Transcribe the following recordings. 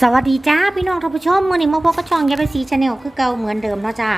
สวัสดีจ้าพี่น้องท่านผู้ชมมือนี้มาพบกับช่องยาไปซีชาแนลคือเก่าเหมือนเดิมเนาะจ้า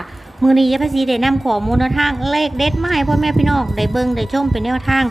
มือนี้ยาไปซีได้นำข้อมูลแนวทางเลขเด็ดมาให้พ่อแม่พี่น้องได้เบิ่งได้ชมเป็นแนวทาง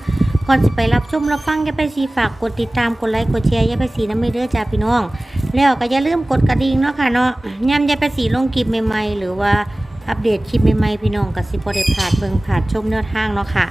ก่อนสิไปรับชมรับฟังยาไปซีฝากกดติดตามกดไลค์กดแชร์ยาไปซีน้ำไม่เด้อจ้าพี่น้อง แล้วก็อย่าลืมกดกระดิ่งเนาะค่ะเนาะย้ำยาไปซีลงคลิปใหม่ๆหรือว่าอัปเดตคลิปใหม่ๆพี่น้องก็สิบ่ได้พลาดเบิ่งพลาดชมแนวทางเนาะค่ะ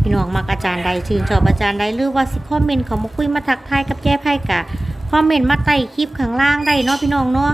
พี่น้องมักอาจารย์ใดชื่นชอบอาจารย์ใดหรือว่าสิคอมเมนต์เขามาคุยมาทักทายกับแก้ไพ่กะ คอมเมนต์มาใต้คลิปข้างล่างได้เนาะพี่น้องเนาะ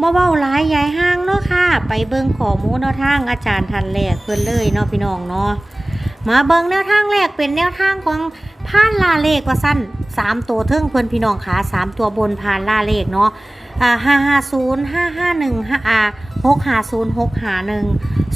มาเว้าหลายยายห้างเนาะค่ะ ไปเบิ่งขอมูลแนวทางอาจารย์ทันแรกเพิ่นเลยเนาะพี่น้องเนาะมาเบิ่งแนวทางแรกเป็นแนวทางของพานลาเลขว่าสั้นสามตัวเทิงเพิ่นพี่น้องขาสามตัวบนพานลาเลขเนาะอ่าห้าห้าศูนย์ห้าห้าหนึ่งห้าอ่าหกห้าศูนย์หกห้าหนึ่ง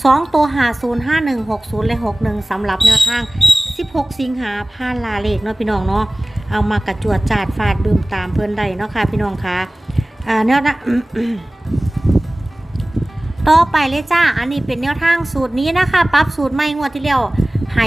สองตัวห้าศูนย์ห้าหนึ่งหกศูนย์และหกหนึ่งสำหรับแนวทาง16สิงหาพานลาเลขเนาะพี่น้องเนาะ เอามากระจวดจาดฟาดบืมตามเพื่อนใดเนาะค่ะพี่น้องคะอ่าแนวนะต่อไปเลยจ้า อันนี้เป็นแนวทางสูตรนี้นะคะปรับสูตรใหม่งวดที่แล้วให้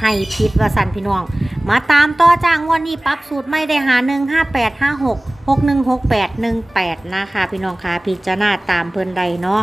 ให้ผิดว่าสันพี่น้อง มาตามต่อจ้างวดนี้ปรับสูตรใหม่ได้หาหนึ่งห้าแปดห้าหกหกหนึ่งหกแปดหนึ่งแปดนะคะ พี่น้องคะพิจารณาตามเพื่อนใดเนาะ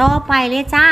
ต่อไปเลยจ้า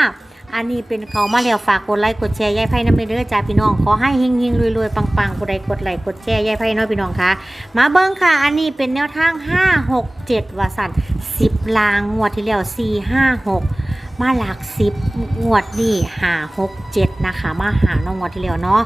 อันนี้เป็นเขามาแล้วฝากกดไลค์กดแชร์ยายไพ่น้ำเด้อจ้าพี่น้องขอให้เฮงเฮงรวยรวยๆปังๆกดไลค์กดไลค์กดแชร์ยายไพ่น้อยพี่น้องคะมาเบิ้งค่ะ อันนี้เป็นแนวทาง 5 6 7วาสัน10ลางงวดที่แล้ว4 5 6 มาหลัก10งวดนี่5 6 7นะคะ มาหาน้องงวดที่แล้วเนาะ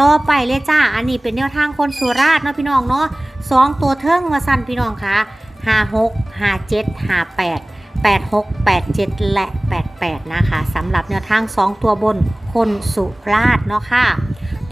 ต่อไปเลยจ้าอันนี้เป็นแนวทางคนสุราษฎร์เนาะพี่น้องเนาะสองตัวเทิงวาสันพี่น้องคะ5 6 5 7 5 8 86 87 และ 88 นะคะสำหรับแนวทาง 2 ตัวบนคนสุราษฎร์เนาะค่ะ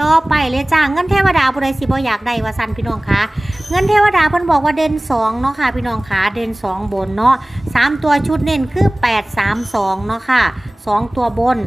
ต่อไปเลยจ้าเงินเทวดาบุไรสิบอยากได้ว่าสันพี่น้องคะเงินเทวดาเพิ่นบอกว่าเด่น2เนาะค่ะพี่น้องคะเด่น 2 บนเนาะ3ตัวชุดเน้นคือ 832 เนาะค่ะ 2 ตัวบน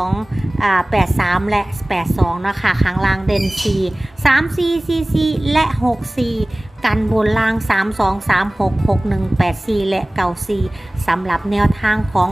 32อ่า83 และ 82 นะคะข้างล่างเด่น4 3 4 4 4 และ 6 4 กันบนล่าง 3 2 3 6 6 1 8 4 และ 9 4สำหรับแนวทางของ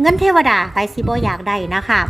เงินเทวดาใครสิบอยากได้นะคะ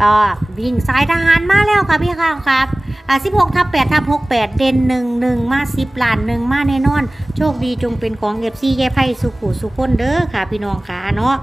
ก็วิ่งสายทหารมาแล้วค่ะพี่ข้าวครับ อ่า16ทับ8ทับ68เด่น1 1มาสิบล้านหนึ่งมาแน่นอน โชคดีจงเป็นของเอฟซีแย่ไพ่สุขุสุขคนเด้อค่ะ พี่น้องค่ะเนาะ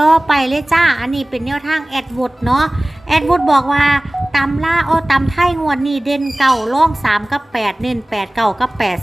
ต่อไปเลยจ้า อันนี้เป็นแนวทางแอดวดเนาะ แอดวูดบอกว่าตำล่าอ้ตำไทยงวดนี้เด่นเก่าล่องสามกับ8เน้นแปดเก่ากับ8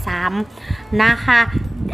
3นะคะ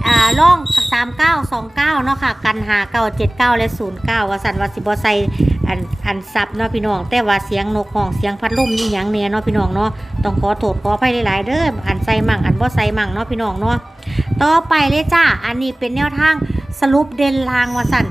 อ่าล่อง3 9 2 9เนาะค่ะ กันหาเก้า7 9และ0 9ว่าสันว่าสิบอใส่อันอันซับเนาะพี่น้อง แต่ว่าเสียงนกห้องเสียงพัดลมนี่หยังเนี่ยเนาะพี่น้องเนาะต้องขอโทษขออภัยหลายๆเด้ออันใส่มั่งอันบ่ใส่มั่งเนาะพี่น้องเนาะต่อไปเลยจ้าอันนี้เป็นแนวทางสรุปเด่นลางว่าสัน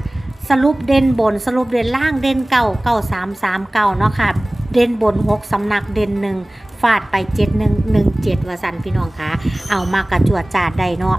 สรุปเด่นบนสรุปเด่นล่างเด่นเก่าเก่าสามสามเก่าเนาะค่ะเด่นบนหกสำนักเด่นหนึ่ง ฟาดไปเจ็ดหนึ่งหนึ่งเจ็ดวสันพี่น้องคะเอามากระจวดจาดได้เนาะ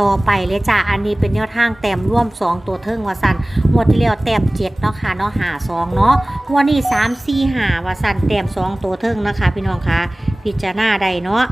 ต่อไปเลยจ้าอันนี้เป็นแนวทางแต้มร่วม 2 ตัวเทิงวสันงวดที่แล้วแต้มเจ็ดเนาะค่ะเนาะหาสองเนาะงวันนี้สามสี่หาวสันแต้มสองตัวเทิงนะคะ พี่น้องคะพิจารณาได้เนาะ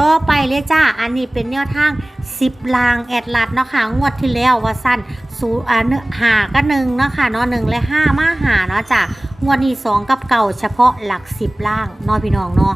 ต่อไปเลยจ้า อันนี้เป็นแนวทาง 10 ลางแอดลัดเนาะค่ะ งวดที่แล้วว่าสั้นสูอ่าเนื้อหาก็หนึ่งเนาะค่ะเนาะหนึ่งและห้ามาหาเนาะจ้างวดนี้สองกับเก่าเฉพาะหลัก10ล่างเนาะพี่น้องเนาะ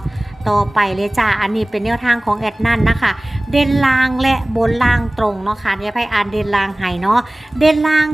ต่อไปเลยจ้าอันนี้เป็นแนวทางของแอดนั่นนะคะ เด่นล่างและบนล่างตรงเนาะค่ะเดี๋ยวไปอ่านเด่นล่างให้เนาะเด่นล่าง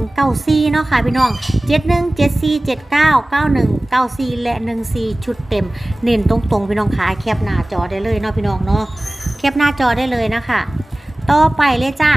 7194เนาะค่ะพี่น้อง 71 74 79 91 94 และ 14 ชุดเต็ม เน้นตรงๆพี่น้องขาแคปหน้าจอได้เลยเนาะพี่น้องเนาะแคปหน้าจอได้เลยนะคะ ต่อไปเลยจ้า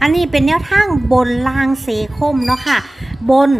อันนี้เป็นแนวทางบนล่างเสคมเนาะค่ะบน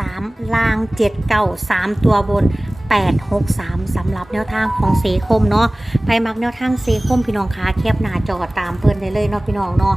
63 ล่าง 7 9 3 ตัวบน 8 6 3สำหรับแนวทางของเสคมเนาะไปมักแนวทางเสคมพี่น้องคะแคปหน้าจอตามเพิ่นได้เลยเนาะพี่น้องเนาะ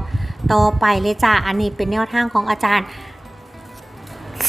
ต่อไปเลยจ้าอันนี้เป็นแนวทางของอาจารย์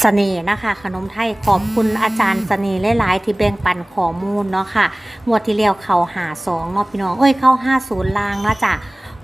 เสน่ห์นะคะ ขนมไทยขอบคุณอาจารย์เสน่ห์หลายๆที่แบ่งปันข้อมูลเนาะค่ะงวดที่แล้วเขาหาสองเนาะพี่น้องเอ้ยเข้าห้าศูนย์ลางนะจ๊ะ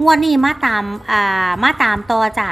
งวดนี้มาตามอ่ามาตามต่อจ้ะ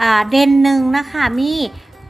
อ่าเด่นหนึ่งนะคะมี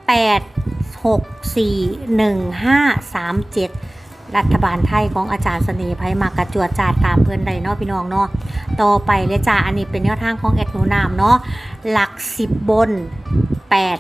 แปดหกสี่หนึ่งห้าสามเจ็ด รัฐบาลไทยของอาจารย์เสน่ห์ไพมากระจวดจาดตามเพื่อนใดเนาะพี่น้องเนาะต่อไปเลยจ้ะอันนี้เป็นแนวทางของแอดหนูนามเนาะหลักสิบบนแปด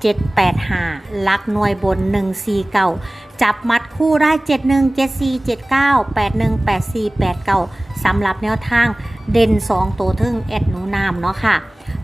เจ็ดแปดหาลักหน่วยบนหนึ่งสี่เก้าจับมัดคู่ได้เจ็ดหนึ่งเจ็ดสี่เจ็ดเก้าแปดหนึ่งแปดสี่แปดเก้าสำหรับแนวทางเด่นสองตัวถึงแอดหนูนามเนาะค่ะ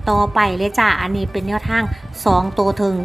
ต่อไปเลยจ้าอันนี้เป็นแนวทางสองตัวถึง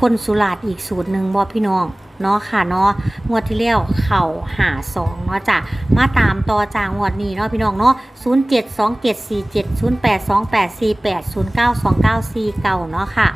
คนสุราษฎร์อีกสูตรหนึ่งบอพี่น้อง เนาะค่ะเนาะงวดที่แล้วเข่าหาสองเนาะจ้ะมาตามต่อจากงวดนี้เนาะพี่น้องเนาะ0 7 2 7 4 7 0 8 2 8 4 8 0 9 2 9 4 9เจ็ดศูนย์แปดสองแปดสี่แปดศูนย์เก้าสองเก้าสี่เก่าเนาะค่ะ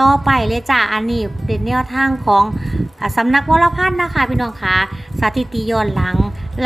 ต่อไปเลยจ้ะอันนี้เป็นแนวทางของอ่าสำนักวรพัฒน์นะคะพี่น้องคะสถิติย้อนหลัง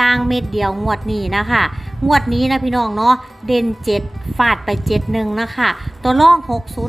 ลางเม็ดเดียวงวดนี้นะคะงวดนี้นะพี่น้องเนาะเด่น7ฟาดไป71นะคะตัวล่อง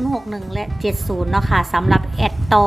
6061และ70เนาะค่ะสำหรับแอดต่อ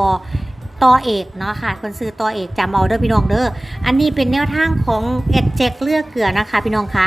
ต่อเอกเนาะค่ะคนซื้อต่อเอกจำเอาเด้อพี่น้องเด้ออันนี้เป็นแนวทางของเอ็ดเจ็กเลือกเกลือนะคะพี่น้องคะ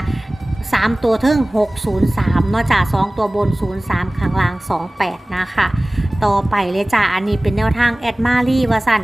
สามตัวเทิง603 เนาะจ้ะสองตัวบน 03ข้างล่าง 28 นะคะ ต่อไปเลยจ้ะอันนี้เป็นแนวทางแอดมารีวาสัน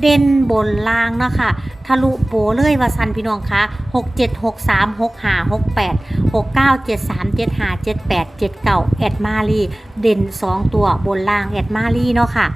เด่นบนล่างเนาะค่ะทะลุโบเลยวาสันพี่น้องคะ6 7 6 3 6 5 6 8 6 9 7 3 7 5 7 8 7 9แอดมารีเด่น 2 ตัวบนล่างแอดมารีเนาะค่ะ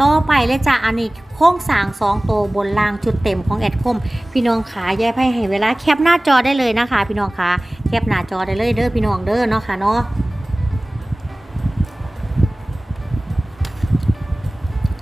ต่อไปเลยจ้ะอันนี้โค้งสร้าง 2 ตัวบนล่างชุดเต็มของแอดคม พี่น้องขาแยกให้ให้เวลาแคปหน้าจอได้เลยนะคะ พี่น้องคะแคปหน้าจอได้เลยเด้อพี่น้องเด้อเนาะค่ะเนาะ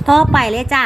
ต่อไปเลยจ้ะ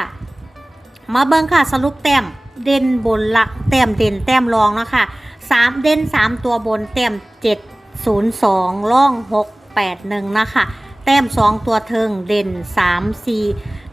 มาเบิ่งค่ะสรุปแต้มเด่นบนละแต้มเด่นแต้มรองเนาะค่ะสามเด่นสามตัวบนแต้มเจ็ดศูนย์สองล่องหกแปดหนึ่งนะคะแต้มสองตัวเทิงเด่นสามสี่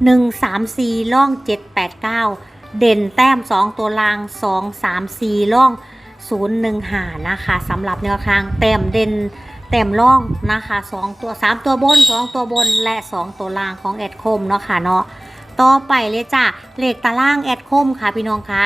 หนึ่งสามสี่ล่องเจ็ดแปดเก้าเด่นแต้มสองตัวล่างสองสามสี่ล่องศูนย์หนึ่งหานะคะสำหรับแนวทางแต้มเด่นแต้มล่องนะคะสองตัวสามตัวบนสองตัวบนและสองตัวล่างของแอดคมเนาะค่ะเนาะ ต่อไปเลยจ้ะเลขตารางแอดคมค่ะพี่น้องคะ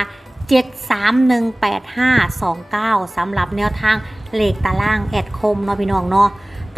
7318529สำหรับแนวทางเลขตารางแอดคมเนาะพี่น้องเนาะ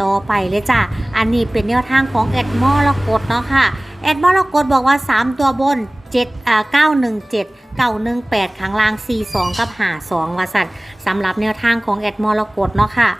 ต่อไปเลยจ้ะอันนี้เป็นแนวทางของแอดมอลกดเนาะค่ะแอดมอลกดบอกว่า 3 ตัวบน7อ่า917 918ข้างล่าง 42 กับ 52ว่าสั่นสำหรับแนวทางของแอดมอลกดเนาะค่ะ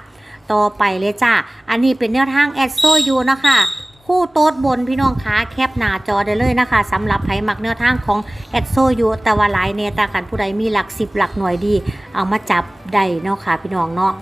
ต่อไปเลยจ้าอันนี้เป็นแนวทางแอดโซยูนะคะ คู่โต๊ดบนพี่น้องคะแคปหน้าจอได้เลยนะคะสำหรับไผมักแนวทางของแอดโซยูแต่ว่าหลายเนตากันผู้ใดมีหลักสิบหลักหน่วยดี เอามาจับได้เนาะค่ะพี่น้องเนาะ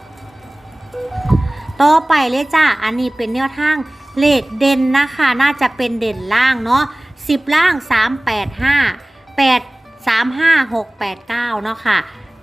ต่อไปเลยจ้าอันนี้เป็นแนวทางเลขเด่นนะคะ น่าจะเป็นเด่นล่างเนาะสิบล่าง3 8 5 8 3 5 6 8 9เนาะค่ะ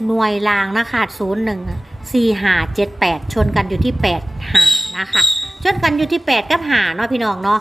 หน่วยรางนะคะ0 1 4 5 7 8ชนกันอยู่ที่8หานะคะ ชนกันอยู่ที่ 8 กับหาเนาะพี่น้องเนาะ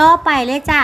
ต่อไปเลยจ้า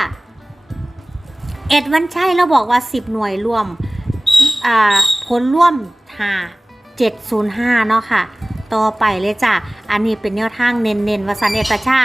เอ็ดวันชัยเราบอกว่า 10 หน่วยรวมผลร่วมหา705 เนาะค่ะ ต่อไปเลยจ้ะ อันนี้เป็นแนวทางเน้นๆวสันเอกชา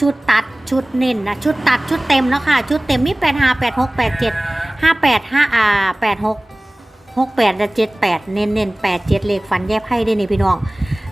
ชุดตัดชุดเน้นนะชุดตัดชุดเต็มแล้วค่ะ ชุดเต็มมี 8 5 8 6 8 7 5 8 5อ่า8 6 6 8และ7 8 เน้นเน้น8 7 เลขฝันแย่ไพ่ได้นี่พี่น้อง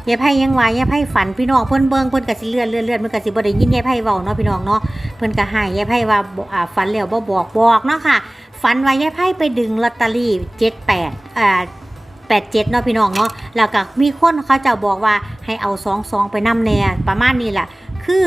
ยายไพ่ยังไว้แย่ไพ่ฝันพี่น้องเพิ่นเบิ่งเพิ่นก็สิเลื่อนเลื่อนเลื่อนเพิ่นก็สิบ่ได้ยินแย่ไพ่เว้าเนาะพี่น้องเนาะเพิ่นก็ให้แย่ไพ่ว่าอ่าฝันแล้วบ่บอกบอกเนาะค่ะฝันว่าแย่ไพ่ไปดึงลอตเตอรี่78อ่าแปดเจ็ดเนาะพี่น้องเนาะแล้วก็มีคนเขาจะบอกว่าให้เอาสองสองไปนำแน่ประมาณนี้แหละคือ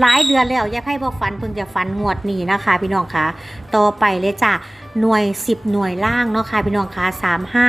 หลายเดือนแล้วยายไพ่บอกฟันเพิ่งจะฟันงวดนี้นะคะ พี่น้องคะต่อไปเลยจ้ะหน่วย 10 หน่วยล่างเนาะค่ะพี่น้องคะสามห้า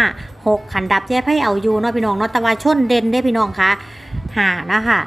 หกขันดับยายไพ่เอาอยู่เนาะพี่น้องเนาะต่ว่าชนเด่นได้พี่น้องคะหานะคะ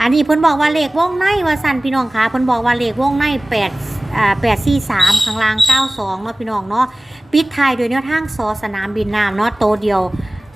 อันนี้เพิ่นบอกว่าเลขวงในว่าสันพี่น้องคะเพิ่นบอกว่าเลขวงในแปดอ่าแปดสี่สามข้างล่างเก้าสองเนาะพี่น้องเนาะปิดท้ายโดยแนวทางซอสนามบินน้ำเนาะโตเดียว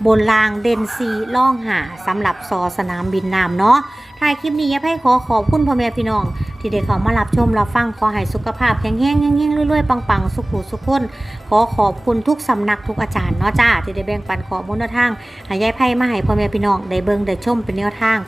บนรางเดนซีล่องหาสำหรับซอสนามบินน้ำเนาะ ท้ายคลิปนี้ยายไพ่ขอขอบคุณพ่อแม่พี่น้อง ที่ได้เข้ามารับชมรับฟังขอให้สุขภาพแข็งแรงแห้งๆรวยๆปังๆ สุขุสุขคนขอขอบคุณทุกสำนักทุกอาจารย์เนาะจ้าที่ได้แบ่งปันขอมูลแนวทางให้ยายไพ่มาให้พ่อแม่พี่น้องได้เบิ่งได้ชมเป็นแนวทาง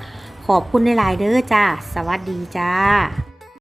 ขอบคุณในหลายเด้อจ้า สวัสดีจ้า